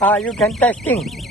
Ah, you can testing.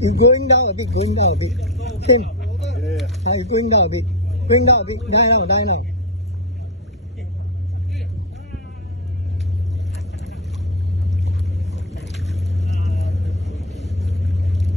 You going down a bit, going down a bit. Tim, ah, you going down a bit. Going down a bit. Die now, die now.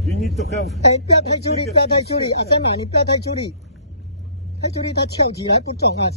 You need to have 哎，不要太出力，不要太出力，阿三马，你不要太出力，太出力它翘起来不中啊！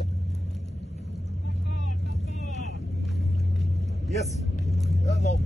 yes. Uh, no.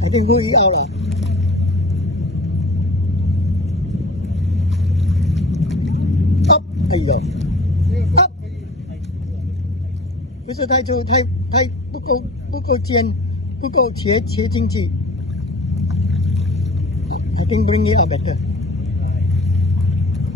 我定故意要了。 up，哎呦，up，不是太粗，太太不够不够尖，不够切切进去。I think bring me up better.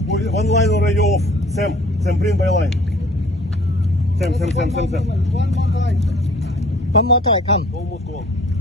One one line already off. Sam, Sam, bring by line. Sam, Sam, Sam, Sam, Sam. One more time, come. Almost gone. Venga va, venga va.